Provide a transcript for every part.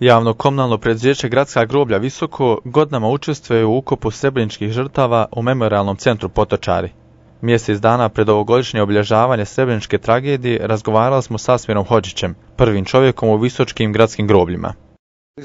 Javno komunalno preduzeće Gradska groblja Visoko godinama učestvuje u ukopu srebreničkih žrtava u memorialnom centru Potočari. Mjesec dana pred ovogodišnje obilježavanje srebreničke tragedije razgovarali smo s Asmirom Hođićem, prvim čovjekom u visočkim gradskim grobljima.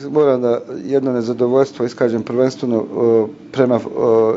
Moram da jedno nezadovoljstvo iskažem prvenstveno e, prema e,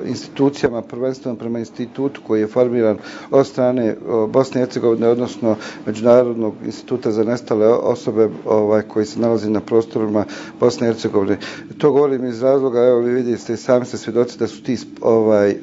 institucijama, prvenstveno prema institutu koji je formiran od strane e, Bosne i Hercegovine, odnosno Međunarodnog instituta za nestale osobe ovaj, koji se nalazi na prostorima Bosne i Hercegovine. To govorim iz razloga, evo vi vidite i sami ste svjedoci da su ti ovaj,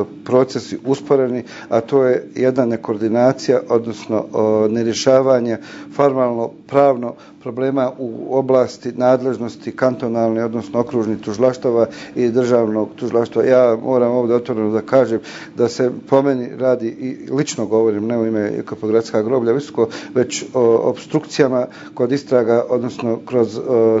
procesi usporeni, a to je jedna nekoordinacija, odnosno nerješavanje formalno, pravno problema u oblasti nadležnosti kantonalne, odnosno okružni tužlaštava i državnog tužlaštva. Ja moram ovdje otvoreno da kažem da se po meni radi, i lično govorim, ne u ime Kapogradska groblja Visoko, već o obstrukcijama kod istraga, odnosno kroz o,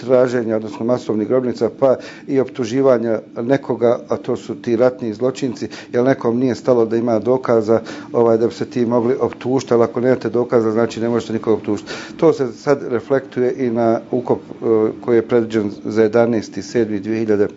traženja, odnosno masovnih grobnica, pa i optuživanja nekoga, a to su ti ratni zločinci, jer nekom nije stalo da ima dokaza ovaj, da bi se ti mogli optušiti, ali ako nemate dokaza, znači ne možete nikoga optušiti. To se sad reflektuje i na ukop koji je predviđen za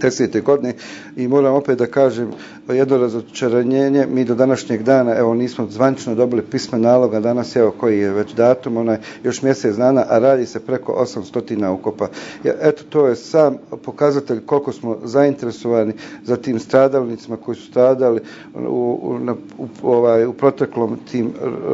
11.7.2010. godine i moram opet da kažem jedno razočaranjenje, mi do današnjeg dana, evo nismo zvančno dobili pisme naloga, danas evo koji je već datum, onaj još mjesec dana, a radi se preko 800 ukopa. Eto, to je sam pokazatelj koliko smo zainteresovani za tim stradalnicima koji su stradali u, u, na, u, ovaj, u proteklom tim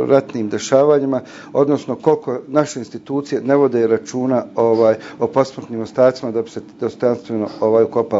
ratnim dešavanjima, odnosno koliko naše institucije ne vode računa ovaj, o posmrtnim ostacima da bi se dostanstveno ovaj, ukopali.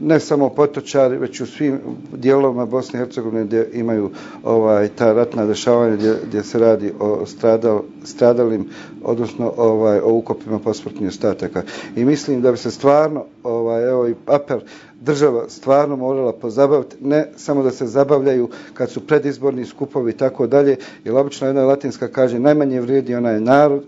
Ne samo potočari, već u svim dijelovima Bosne i Hercegovine gdje imaju ovaj ta ratna dešavanja gdje, gdje se radi o stradal, stradalim, odnosno ovaj o ukopima posmrtnih ostataka. I mislim da bi se stvarno, ovaj, evo i apel, država stvarno morala pozabaviti, ne samo da se zabavljaju kad su predizborni skupovi i tako dalje, jer obično jedna latinska kaže najmanje vrijedi onaj narod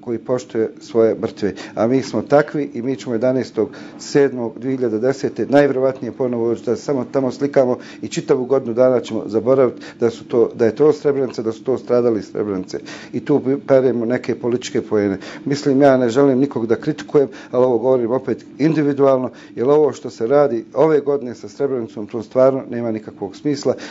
koji poštuje svoje mrtve. A mi smo takvi i mi ćemo 11.7.2010 najvjerovatnije ponovo da samo tamo slikamo i čitavu godinu dana ćemo zaboraviti da, su to, da je to Srebrenice, da su to stradali Srebrenice. I tu peremo neke političke pojene. Mislim, ja ne želim nikog da kritikujem, ali ovo govorim opet individualno, jer ovo što se radi, ove godine sa Srebrenicom to stvarno nema nikakvog smisla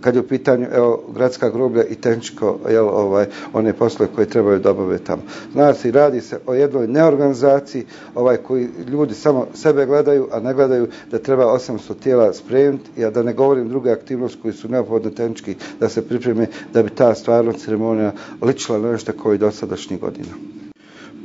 kad je u pitanju evo, gradska groblja i tehničko jel, ovaj, one poslove koje trebaju dobave tamo. Znači, radi se o jednoj neorganizaciji ovaj, koji ljudi samo sebe gledaju, a ne gledaju da treba 800 tijela spremiti, ja da ne govorim druge aktivnosti koji su neophodne tehnički da se pripreme da bi ta stvarno ceremonija ličila nešto koji do sadašnjih godina.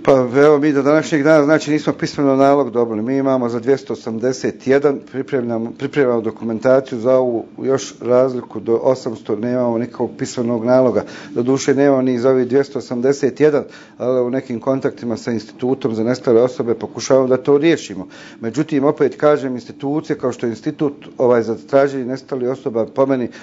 Pa evo mi do današnjeg dana znači nismo pismeno nalog dobili. Mi imamo za 281, pripremljamo, pripremljamo dokumentaciju za ovu još razliku do 800, nemamo nikakvog pismenog naloga. Do duše nemamo ni za ovih 281, ali u nekim kontaktima sa institutom za nestale osobe pokušavamo da to riješimo. Međutim, opet kažem, institucije kao što je institut ovaj za traženje nestali osoba po meni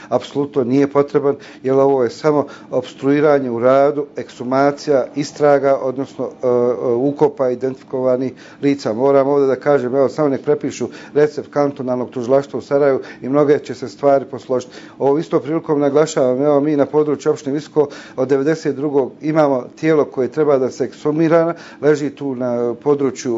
apsolutno nije potreban, jer ovo je samo obstruiranje u radu, eksumacija, istraga, odnosno e, Uh, ukopa identifikovani lica. Moram ovdje da kažem, evo, samo nek prepišu recept kantonalnog tužilaštva u Saraju i mnoge će se stvari posložiti. Ovo isto prilikom naglašavam, evo, mi na području opštine Visko od 92. imamo tijelo koje treba da se eksumira, leži tu na području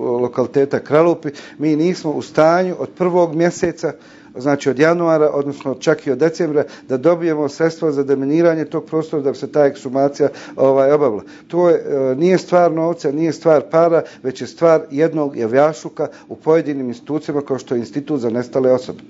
lokaliteta Kralupi. Mi nismo u stanju od prvog mjeseca znači od januara, odnosno čak i od decembra, da dobijemo sredstvo za deminiranje tog prostora da bi se ta eksumacija ovaj, obavila. To je, e, nije stvar novca, nije stvar para, već je stvar jednog javljašuka u pojedinim institucijama kao što je institut za nestale osobe.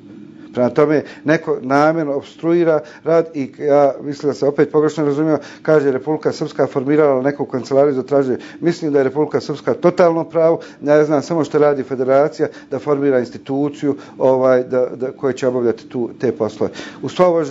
Prema tome, neko namjerno obstruira rad i ja mislim da se opet pogrešno razumio, kaže Republika Srpska formirala neku kancelariju za traženje. Mislim da je Republika Srpska totalno pravo, ne znam samo što radi federacija, da formira instituciju ovaj, da, da, koje će obavljati tu, te poslove. U svo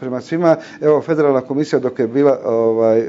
prema svima, evo, federalna komisija dok je bila ovaj,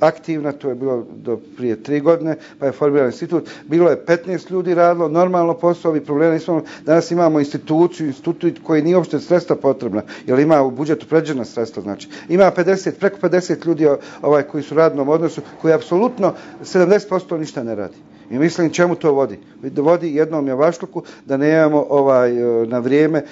aktivna, to je bilo do prije tri godine, pa je formiran institut, bilo je 15 ljudi radilo, normalno poslovi, problema nismo, danas imamo instituciju, institut koji nije uopšte sredstva potrebna, jer ima u budžetu pređena sredstva, znači. Ima 50, preko 50 ljudi ovaj, koji su u radnom odnosu, koji apsolutno 70% ništa ne radi. I mislim čemu to vodi? Vodi jednom javašluku da nemamo ovaj, e, na vrijeme e,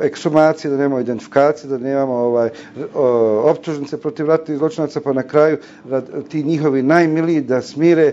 eksumacije, da nemamo identifikacije, da nemamo ovaj, e, optužnice protiv ratnih zločinaca, pa na kraju ti njihovi najmiliji da smire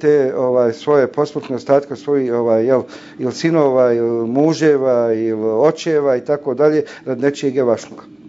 te ovaj, svoje posmrtne ostatke, svoji ovaj, jel, ili sinova, ili muževa, ili očeva i tako dalje, rad nečijeg javašluka.